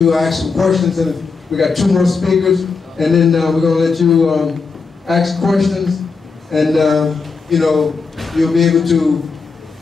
you ask some questions, and we got two more speakers, and then uh, we're going to let you um, ask questions, and uh, you know you'll be able to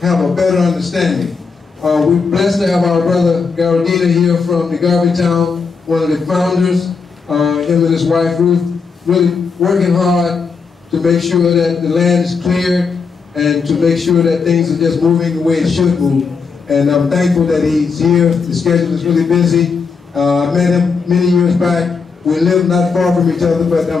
have a better understanding. Uh, we're blessed to have our brother Garadina here from the Garvey Town, one of the founders. Uh, him and his wife Ruth really working hard to make sure that the land is cleared and to make sure that things are just moving the way it should move. And I'm thankful that he's here. The schedule is really busy. Uh, I met him many years back. We live not far from each other, but uh,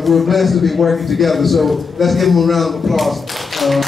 we're blessed to be working together. So let's give him a round of applause. Uh,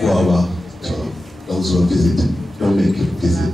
Guava, those who visiting, don't make it visit,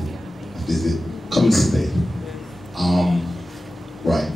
visit, come and stay. Um, right,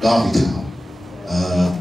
Garvey Town. Uh,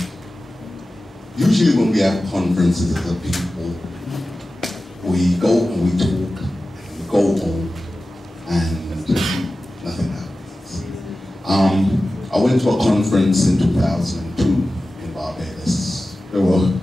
usually when we as a people, we go and we talk, and we go home, and nothing happens. Um, I went to a conference in 2002 in Barbados. There were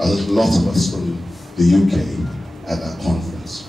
a lot of us from the UK at that conference.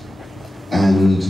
And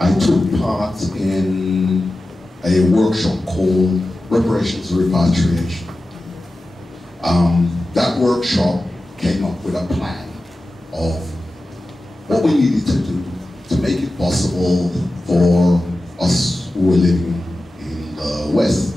I took part in a workshop called Reparations Repatriation. Um, that workshop came up with a plan of what we needed to do to make it possible for us who were living in the West,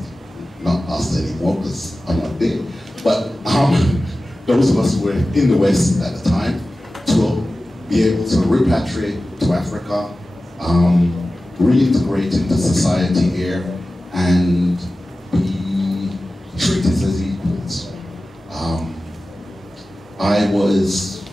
not us anymore because I'm not there, but um, those of us who were in the West at the time to be able to repatriate to Africa, um, reintegrate into society here, and be treated as equals. Um, I was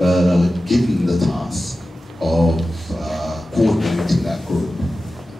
uh, given the task of uh, coordinating that group.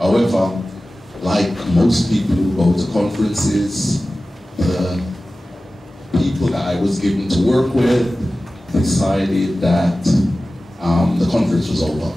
However, like most people who go to conferences, the people that I was given to work with decided that um, the conference was over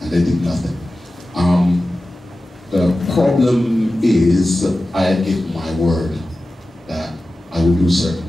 and they did nothing. Um, the problem is I had given my word that I would do certain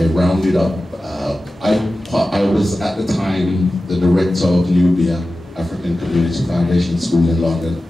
I rounded up, uh, I, I was at the time the director of Nubia African Community Foundation School in London.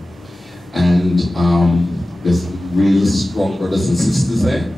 And um, there's real strong brothers and sisters there.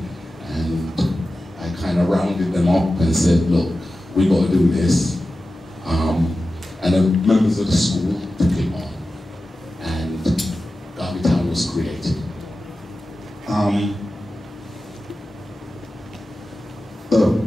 And I kind of rounded them up and said, look, we got to do this. Um, and the members of the school took it on. And Garvey Town was created. Um, the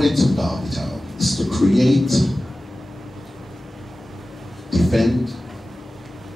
point about Garvey Town is to create, defend,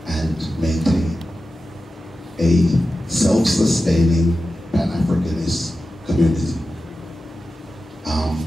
and maintain a self-sustaining Pan-Africanist community. Um,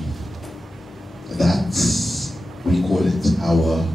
that's, we call it our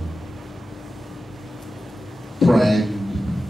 prime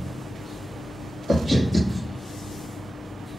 objective.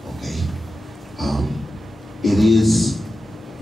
Okay? Um, it is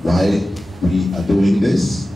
why we are doing this.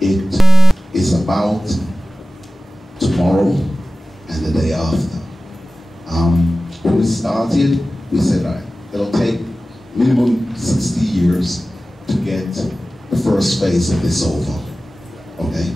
It is about tomorrow and the day after. Um, when we started, we said, right, it'll take minimum 60 years to get the first phase of this over. Okay?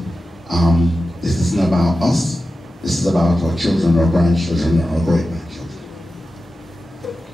Um, this isn't about us. This is about our children, our grandchildren, and our great grandchildren.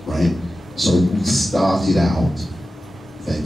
Right? So we started out.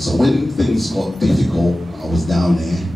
So when things got difficult, I was down there.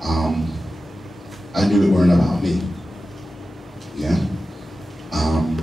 Um, I knew it weren't about me. Yeah. Um,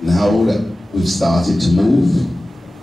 now that we've started to move,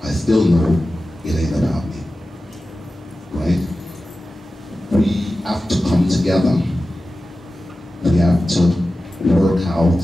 I still know it ain't about me. Right? We have to come together. We have to work out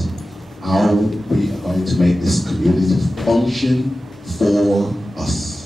how we are going to make this community function for us.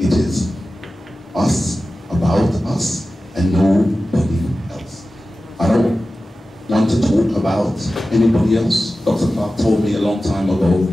It is us, about us, and nobody else. I don't want to talk about anybody else. Dr. Clark told me a long time ago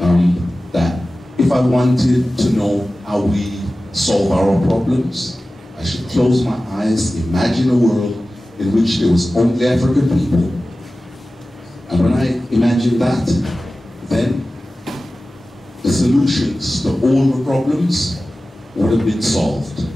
um, that if I wanted to know how we solve our problems, I should close my eyes, imagine a world in which there was only African people. And when I imagine that, then the solutions to all the problems would have been solved.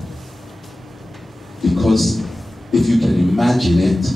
Because if you can imagine it,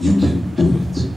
you can do it.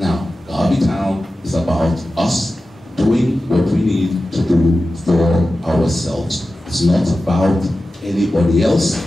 Now, Garvey Town is about us doing what we need to do for ourselves. It's not about anybody else.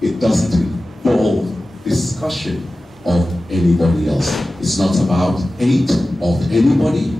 It doesn't involve discussion of anybody else. It's not about hate of anybody.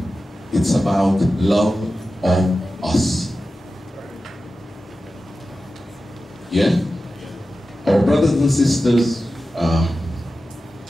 It's about love of us. Yeah? Our brothers and sisters uh,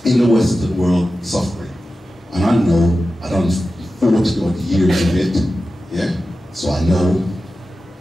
in the Western world suffering. And I know, I done 40 odd years of it, yeah? So I know,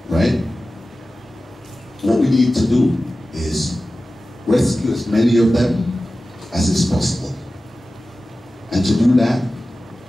right? What we need to do is rescue as many of them as is possible. And to do that,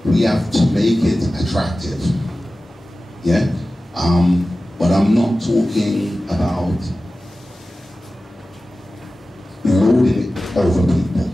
we have to make it attractive. Yeah? Um, but I'm not talking about over people.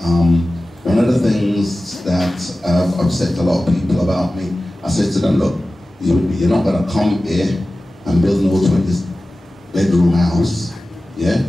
Um, one of the things that I've upset a lot of people about me, I said to them, look, you, you're not going to come here and build no 20 bedroom house, yeah,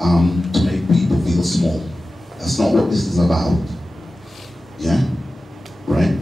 um, to make people feel small. That's not what this is about. Yeah? Right?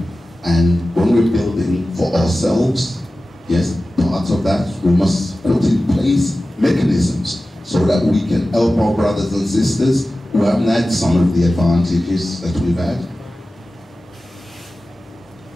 And when we're building for ourselves, yes, part of that, we must put in place that we can help our brothers and sisters who haven't had some of the advantages that we've had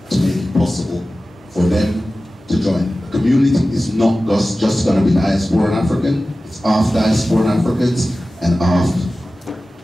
to make it possible for them to join. The community is not just, just going to be diaspora African, it's half diaspora Africans and half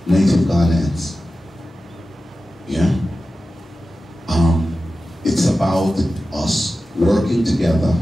native Ghanaians. Yeah? Um, it's about us working together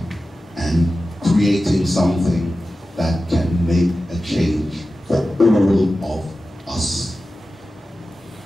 and creating something that can make a change for all of us.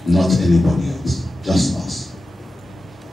Not anybody else, just us.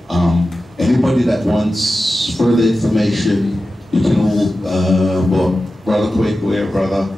Um, anybody that wants further information, you can all, uh, well, Brother Quaker here, Brother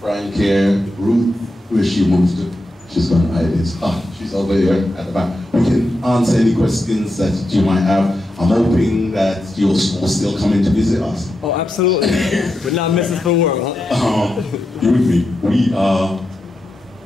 Frank here, Ruth, where she moved to. She's hide this. Ah, she's over here at the back. We can answer any questions that you might have. I'm hoping that you'll still coming to visit us. Oh, absolutely. We're not missing for work, huh? You with me? We are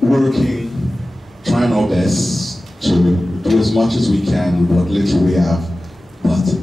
working, trying our best to do as much as we can with what little we have, but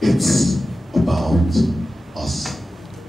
it's about us,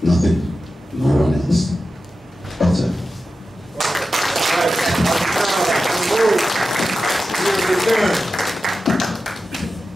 nothing, no one else. That's it.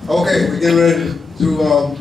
Okay, we're getting ready to um,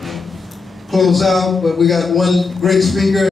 close out, but we got one great speaker.